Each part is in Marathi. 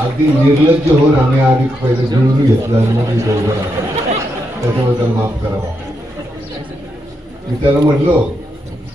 अगदी निर्लज्ज होऊन आम्ही आधी पहिले मिळून घेतलं आणि मग इथे उभं राहतो त्याच्याबद्दल माफ करावा. मी त्याला म्हणलो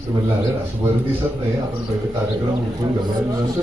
ते म्हणलं अरे असं बरं दिसत नाही. आपण पहिले कार्यक्रम उठून घेऊया आणि नंतर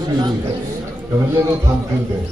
ते म्हणले थांबतील ते.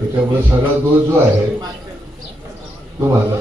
त्याच्यामुळे सगळा दोष जो आहे तो माझा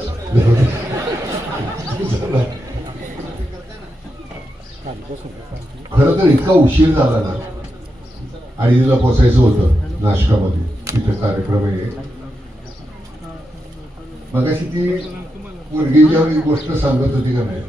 खरं तर इतका उशीर झाला ना आणि तिला पोचायचं होतं नाशकामध्ये. तिथे कार्यक्रम आहे. मग अशी ती मुलगी ज्यावेळी गोष्ट सांगत होती का नाही?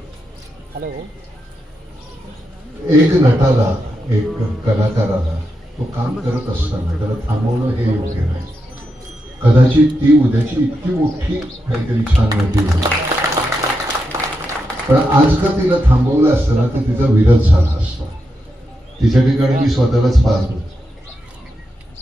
एक नटाला एक कलाकाराला तो काम करत असताना त्याला थांबवणं हे योग्य नाही. कदाचित ती उद्याची इतकी मोठी काहीतरी छान होईल. पण आज का तिला थांबवलं असतं ना तर तिचा विरोध झाला असता. तिच्या ठिकाणी मी स्वतःलाच पाहतो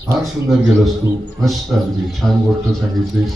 फार सुंदर गेलोस तू मस्त अगदी छान गोष्ट सांगितलीस.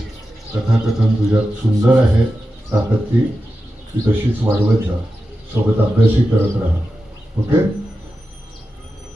कथाकथन तुझ्यात सुंदर आहे. ताकद ती ती तशीच वाढवत जा. सोबत अभ्यासही करत राहा. ओके?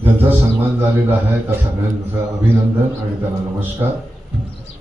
ज्यांचा सन्मान झालेला आहे त्या सगळ्यांचं अभिनंदन आणि त्यांना नमस्कार.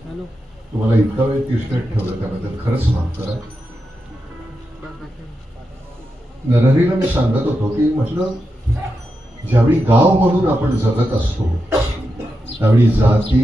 हॅलो. तुम्हाला इतका वेळ तिष्ठत ठेवलं त्याबद्दल खरंच माफ करा. नरहरीला मी सांगत होतो की म्हटलं ज्यावेळी गाव म्हणून आपण जगत असतो त्यावेळी जाती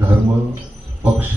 धर्म पक्ष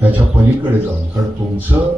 त्याच्या पलीकडे जाऊन. कारण तुमचं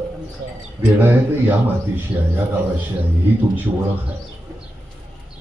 देणं आहे ते या मातीशी आहे या गावाशी आहे ही तुमची ओळख आहे.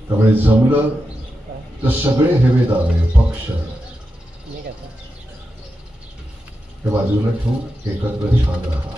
त्यामुळे जमलं तर सगळे हेवे दावे पक्ष. हे बाजूला ठेवून एकत्र छान राहा.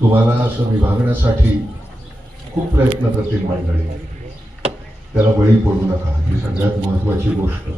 तुम्हाला असं विभागण्यासाठी खूप प्रयत्न करतील मंडळी. त्याला बळी पडू नका. ही सगळ्यात महत्वाची गोष्ट.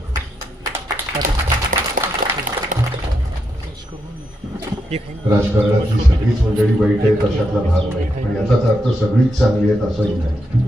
राजकारणातली सगळीच मंडळी वाईट आहेत अशातला भाग नाही. पण याचाच अर्थ सगळीच चांगली आहेत असंही नाही.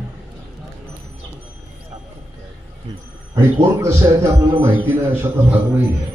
आणि कोण कसं आहे ते आपल्याला माहिती नाही अशातला भाग नाही आहे.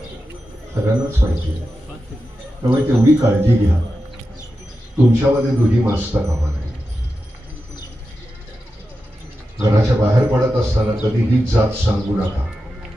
सगळ्यांनाच माहिती आहे. त्यामुळे तेवढी काळजी घ्या. तुमच्यामध्ये दुही मासता कामा नाही. घराच्या बाहेर पडत असताना कधीही जात सांगू नका.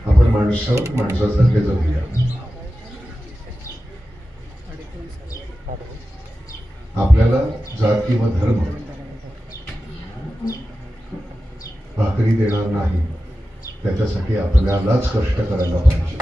आपण माणसं माणसासारखे जगूया. आपल्याला जात किंवा धर्म भाकरी देणार नाही. त्याच्यासाठी आपल्यालाच कष्ट करायला पाहिजे.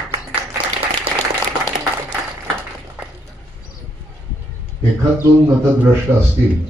एखाद दोन मतद्रष्ट असतील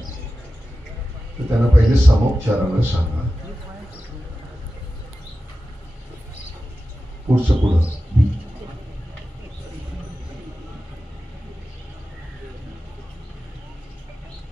तर त्यांना पहिले समोपचारानं सांगा. पुढचं पुढं.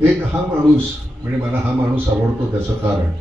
एक हा माणूस म्हणजे मला हा माणूस आवडतो त्याचं कारण.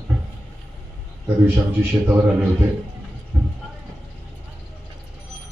त्या दिवशी आमची शेतावर आले होते.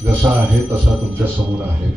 जसा आहे तसा तुमच्यासमोर आहे.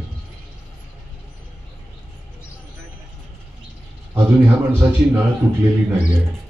अजून ह्या माणसाची नाळ तुटलेली नाही आहे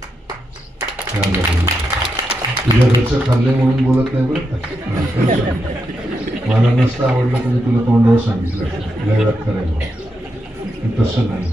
तुझ्या घरचं खाल्लंय म्हणून बोलत नाही बरं मला नसतं आवडलं तर मी तुला तोंडावर सांगितलं. असतं. वेळात करायला तसं नाही.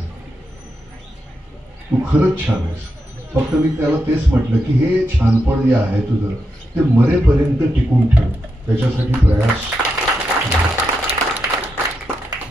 तू खरंच छान आहेस. फक्त मी त्याला तेच म्हटलं की हे छानपण जे आहे तुझं ते मरेपर्यंत टिकून ठेव. त्याच्यासाठी प्रयास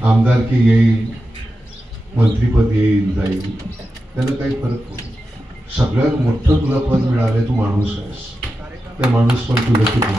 आमदारकी येईल मंत्रीपद येईल जाईल. त्याला काही फरक पडतो सगळ्यात मोठं तुला पद मिळालंय तू माणूस आहेस. त्या माणूस पण तुझं टिकून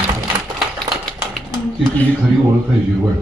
ती तुझी खरी ओळख आहे जीवन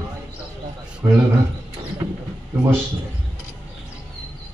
कळलं ना ते मस्त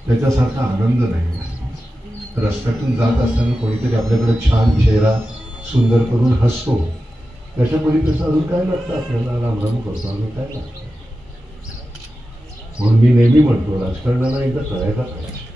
त्याच्यासारखा आनंद नाही रस्त्यातून जात असताना कोणीतरी आपल्याकडे छान चेहरा सुंदर करून हसतो. त्याच्या पलीकडचं अजून काय लागतं आपल्याला? रामराम करतो. अजून काय लागतं? म्हणून मी नेहमी म्हणतो राजकारणाला एकदा करायला पाहिजे.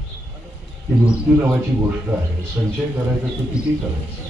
ही मृत्यू नावाची गोष्ट आहे. संचय करायचा तर किती करायचा?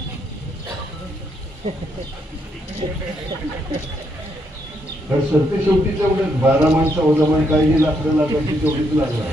तर सरते शेवटीच एवढं बारा माणसा चौदा काही जी लाकडं लागायची तेवढीच लागला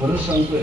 खरंच सांगतोय.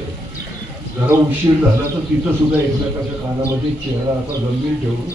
जरा उशीर झाला तर तिथं सुद्धा एकमेकाच्या कानामध्ये चेहरा असा गंभीर ठेवून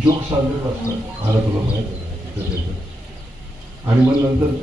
जोक सांगत असतात मला तुला माहीत आहे आणि मग नंतर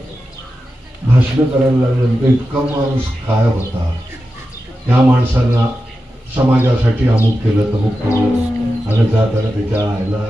भाषण करायला लागल्यानंतर इतका माणूस काय होता. या माणसांना समाजासाठी अमुक केलं तमुक केलं. आणि जाताना त्याच्या आईला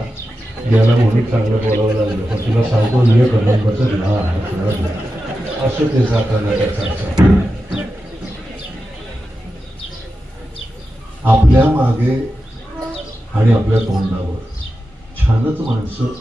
गेला म्हणून चांगलं बोलावं लागलं. पण तुला सांगतो ये कदंबाचं घ्या असं ते जाताना त्याचा आपल्या मागे आणि आपल्या तोंडावर छानच माणसं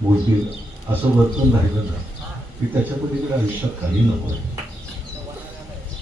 बोलतील असं वर्तन राहिलं जातं. की त्याच्या पलीकडे आयुष्यात काही नको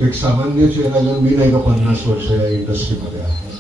एक सामान्य चेहरा घेऊन मी नाही का पन्नास वर्ष या इंडस्ट्रीमध्ये आहे.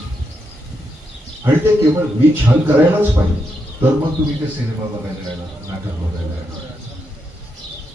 आणि ते केवळ मी छान करायलाच पाहिजे. तर मग तुम्ही ते सिनेमा बघायला येणार नाटक बघायला येणार.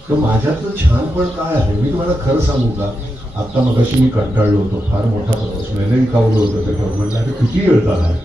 तर माझ्यातलं छान पण काय आहे? मी तुम्हाला खरं सांगू का? आता मगाशी मी कंटाळलो होतो. फार मोठा प्रवास. मेलेही कावलं होतं त्याच्यावर म्हणलं अरे किती वेळ आहे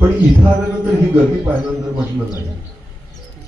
पण इथं आल्यानंतर ही गर्दी पाहिल्यानंतर म्हटलं नाही.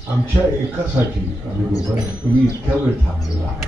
आमच्या एकासाठी आम्ही दोघं तुम्ही इतक्या वेळ थांबलेला आहात.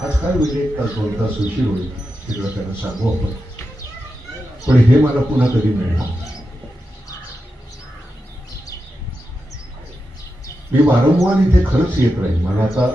आज काय होईल एक तास दोन तास उशीर होईल सगळं त्यांना सांगू आपण. पण हे मला पुन्हा कधी मिळणार? मी वारंवार इथे खरंच येत राहील मला आता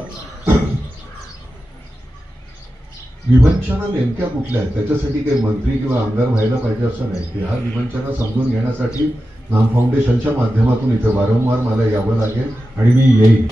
विवंचना नेमक्या कुठल्या आहेत? त्याच्यासाठी काही मंत्री किंवा आमदार व्हायला पाहिजे असं नाही. ते हा विवंचना समजून घेण्यासाठी नाम फाउंडेशनच्या माध्यमातून इथे वारंवार मला यावं लागेल आणि मी येईन.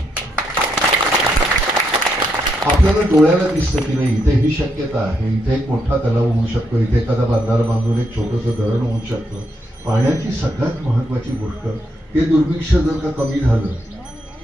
आपल्याला डोळ्याला दिसतं की नाही इथे ही शक्यता आहे. इथे एक मोठा तलाव होऊ शकतो इथे एखादा बांधारा बांधून एक छोटंसं धरण होऊ शकतं. पाण्याची सगळ्यात महत्वाची गोष्ट ते दुर्भिक्ष जर का कमी झालं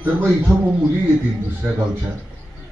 तर मग इथं मग मुली येतील दुसऱ्या गावच्या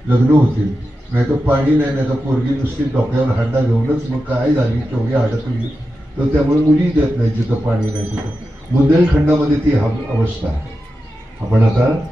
लग्न होतील. नाही तर पाणी नाही नाही तर पोरगी नुसती डोक्यावर हांडा घेऊनच मग काय झाली केवढी अडकली. तर त्यामुळे मुली देत नाही जिथं पाणी नाही तिथं. बुंदेलखंडामध्ये ती हा- अवस्था आहे. आपण आता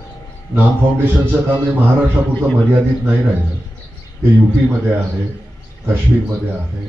नाम फाउंडेशनचं काम हे महाराष्ट्रापुरतं मर्यादित नाही राहिलं. ते युपीमध्ये आहे काश्मीरमध्ये आहे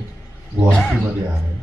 गुवाहाटीमध्ये आहे.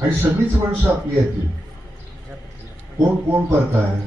आणि सगळीच माणसं आपली आहेत कोण कोण करताय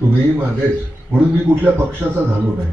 तुम्ही माझेच म्हणून मी कुठल्या पक्षाचा झालो नाही.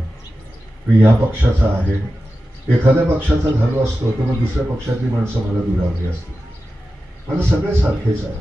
मी या पक्षाचा आहे. एखाद्या पक्षाचा झालो असतो तर मग दुसऱ्या पक्षातली माणसं मला दुरावली असतात मला सगळे सारखेच आहे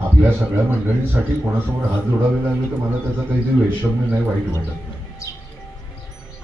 आपल्या सगळ्या मंडळींसाठी कोणासमोर हात जोडावे लागले तर मला त्याचा काही वैषम्य नाही वाईट वाटत नाही.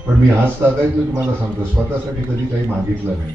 पण मी आज तागायत मी तुम्हाला सांगतो स्वतःसाठी कधी काही मागितलं नाही.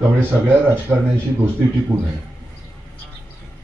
त्यामुळे सगळ्या राजकारण्यांशी दोस्ती टिकू नये.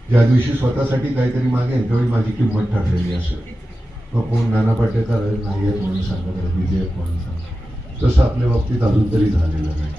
ज्या दिवशी स्वतःसाठी काहीतरी मागेल त्यावेळी माझी किंमत ठरलेली असेल. मग कोण नाना पाटेकर नाही आहेत म्हणून सांगत आहे विजय म्हणून सांगत. तसं आपल्या बाबतीत अजून तरी झालेलं नाही.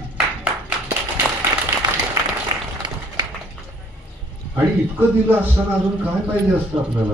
आणि इतकं दिलं असताना अजून काय पाहिजे असतं आपल्याला?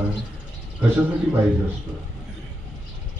कशासाठी पाहिजे असतं?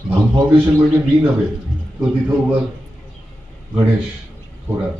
भाम फाउंडेशन म्हणजे मी नव्हे तो तिथं उभा गणेश थोरात.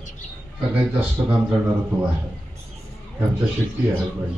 सगळ्यात जास्त काम करणारा तो आहे. हे आमच्या शेट्टी आहेत बाई.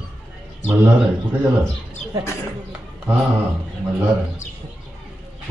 मल्हार आहे. कुठे गेला? हा हा मल्हार आहे.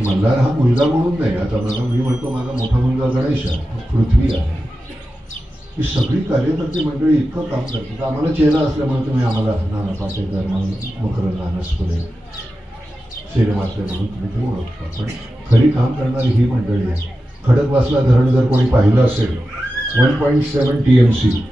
मल्हार हा मुलगा म्हणून नाही. आता मला मी म्हणतो माझा मोठा मुलगा गणेश आहे. पृथ्वी आहे. की सगळी कार्यकर्ते मंडळी इतकं काम करतात. आम्हाला चेहरा असल्यामुळे तुम्ही आम्हाला नाना पाटेकर म्हणून मकरंद नानसपुरे सिनेमातले म्हणून तुम्ही ते ओळखता. पण खरी काम करणारी ही मंडळी आहे. खडकवासला धरण जर कोणी पाहिलं असेल one point seven T M C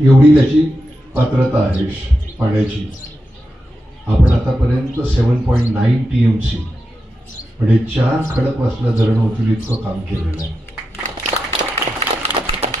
एवढी त्याची पात्रता आहे श- पाण्याची. आपण आतापर्यंत seven point nine T M C म्हणजे चार खडकवासला धरण होतील इतकं काम केलेलं आहे.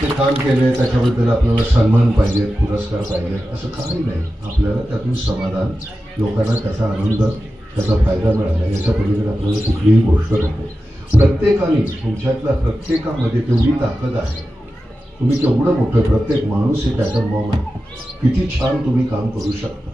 ते काम केले त्याच्याबद्दल आपल्याला सन्मान पाहिजे पुरस्कार पाहिजे असं काही नाही. आपल्याला त्यातून समाधान लोकांना त्याचा आनंद त्याचा फायदा मिळाला याच्या पलीकडे आपल्याला कुठलीही गोष्ट नको. प्रत्येकाने तुमच्यातल्या प्रत्येकामध्ये तेवढी ताकद आहे. तुम्ही केवढं मोठं प्रत्येक माणूस हे त्याचा मम आहे. किती छान तुम्ही काम करू शकता.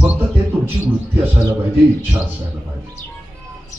फक्त ते तुमची वृत्ती असायला पाहिजे इच्छा असायला पाहिजे.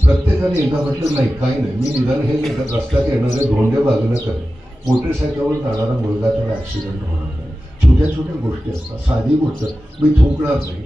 प्रत्येकाने एकदा म्हटलं नाही काही नाही. मी निदान हे रस्त्यात येणारे धोंडे बाजूला करेन. मोटरसायकलवर जाणारा मुलगा त्याला ॲक्सिडेंट होणार नाही. छोट्या छोट्या गोष्टी असतात. साधी गोष्ट मी थुंकणार नाही.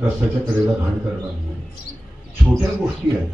रस्त्याच्या कडेला घाण करणार नाही. छोट्या गोष्टी आहेत.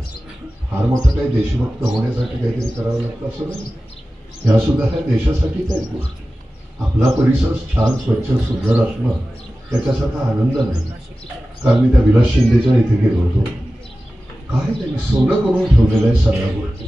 फार मोठं काही देशभक्त होण्यासाठी काहीतरी करावं लागतं असं नाही. या सुद्धा ह्या देशासाठी काही गोष्टी. आपला परिसर छान स्वच्छ सुंदर असणं त्याच्यासारखा आनंद नाही. काल मी त्या विलास शिंदेच्या इथे गेलो होतो. काय त्यांनी सोनं करून ठेवलेलं आहे सगळ्या गोष्टी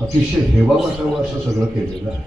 अतिशय हेवा वाटावं असं सगळं केलेलं आहे.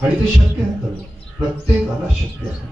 आणि ते शक्य होतं प्रत्येकाला शक्य आहे.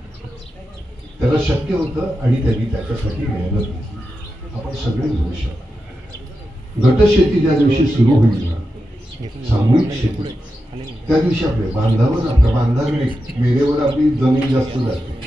त्याला शक्य होतं आणि त्यांनी त्याच्यासाठी मेहनत घेतली. आपण सगळे घेऊ शकतो. गटशेती ज्या दिवशी सुरू होईल ना सामूहिक शेती. त्या दिवशी आपले बांधावर आपल्या बांधाकडे मेरेवर आपली जमीन जास्त जाते.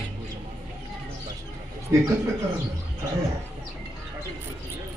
एकत्र करा काय आहे?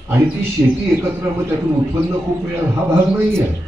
आणि ती शेती एकत्र मग त्यातून उत्पन्न खूप मिळेल. हा भाग नाही आहे.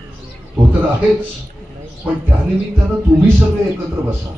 तो तर आहेच. पण त्यानिमित्तानं तुम्ही सगळे एकत्र बसा.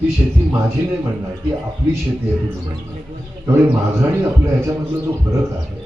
ती शेती माझी नाही म्हणणार ती आपली शेती आहे तुम्ही म्हणणार. त्यामुळे माझा आणि आपल्या ह्याच्यामधला जो फरक आहे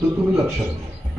तो तुम्ही लक्षात घ्या.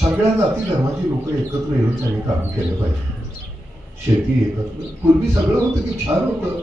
सगळ्या जाती धर्माची लोक एकत्र येऊन त्यांनी काम केलं पाहिजे. शेती एकत्र. पूर्वी सगळं होतं की छान होतं.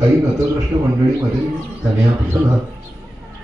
काही नतद्रष्ट मंडळीमध्ये त्याने आपल्याला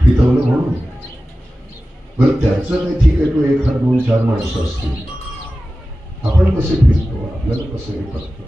फितवलं म्हणून. बरं त्यांचं नाही ठीक आहे तो एक हात दोन चार माणसं असतील. आपण कसे फिरतो? आपल्याला कसं हे करतो?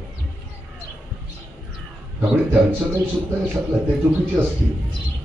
त्यामुळे त्यांचं काही चुकतंय सगळं ते चुकीचे असतील.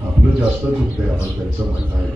आपलं जास्त चुकतंय आपण त्यांचं म्हणणं आहे.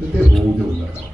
तर ते होऊ देऊ नका.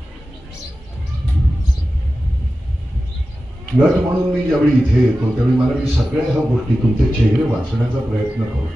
नट म्हणून मी ज्यावेळी इथे येतो त्यावेळी मला मी सगळ्या ह्या गोष्टी तुमचे चेहरे वाचण्याचा प्रयत्न करतो.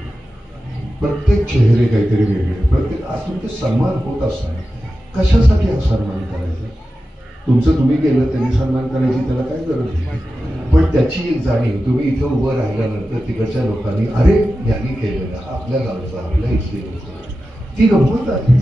प्रत्येक चेहरे काहीतरी वेगळे प्रत्येक आज तुमचे सन्मान होत असणार. कशासाठी सन्मान करायचा? तुमचं तुम्ही केलं त्यांनी सन्मान करायची त्याला काय गरज नाही पण त्याची एक जाणीव तुम्ही इथे उभं राहिल्यानंतर तिकडच्या लोकांनी अरे यांनी केलेलं आपल्या गावचं आपल्या इथे ती गंमत आहे.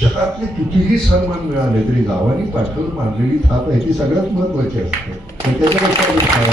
जगातले कितीही सन्मान मिळाले तरी गावाने पाठवून मांडलेली थाप आहे ती सगळ्यात महत्वाची असते. तर त्याच्यापेक्षा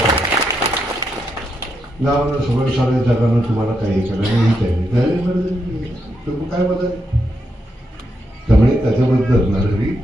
गावानं सगळं साऱ्या जगानं तुम्हाला काही करायला नाही काय तर काय बदल? त्यामुळे त्याच्याबद्दल नरहरी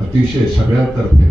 अतिशय सगळ्यातर्फे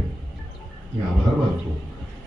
मी आभार मानतो.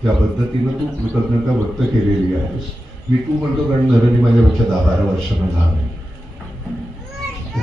त्या पद्धतीनं तू कृतज्ञता व्यक्त केलेली आहेस. मी तू म्हणतो कारण नरहरी माझ्यापेक्षा दहा बारा वर्षांना लहान आहे.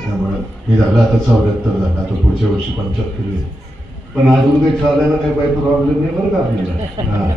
त्यामुळं मी झाला आता चौऱ्याहत्तर झाला. तो पुढच्या वर्षी पंच्याहत्तर येईल पण अजून काही चालायला काही काही प्रॉब्लेम नाही बरं का आपल्याला? हा.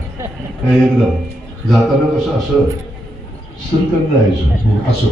काय एकदम. जाताना कसं असं सुरकत जायचं असं.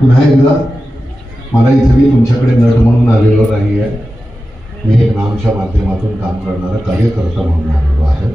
पुन्हा एकदा मला इथे मी तुमच्याकडे नट म्हणून आलेलो नाही आहे मी एक नामच्या माध्यमातून काम करणारा कार्यकर्ता म्हणून आलेलो आहे.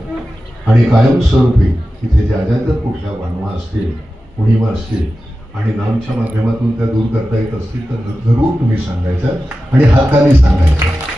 आणि कायमस्वरूपी इथे ज्या ज्या जर कुठल्या वाणवा असतील उणीवा असतील आणि नामच्या माध्यमातून त्या दूर करता येत असतील तर जरूर तुम्ही सांगायच्या आणि हाताने सांगायचं.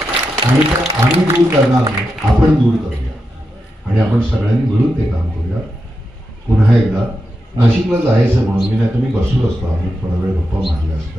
आणि त्या आम्ही दूर करणार नाही आपण दूर करूया. आणि आपण सगळ्यांनी मिळून ते काम करूया. पुन्हा एकदा नाशिकला जायचं म्हणून मी नाही तर मी बसलो असतो आम्ही थोडा वेळ गप्पा मारल्या असतात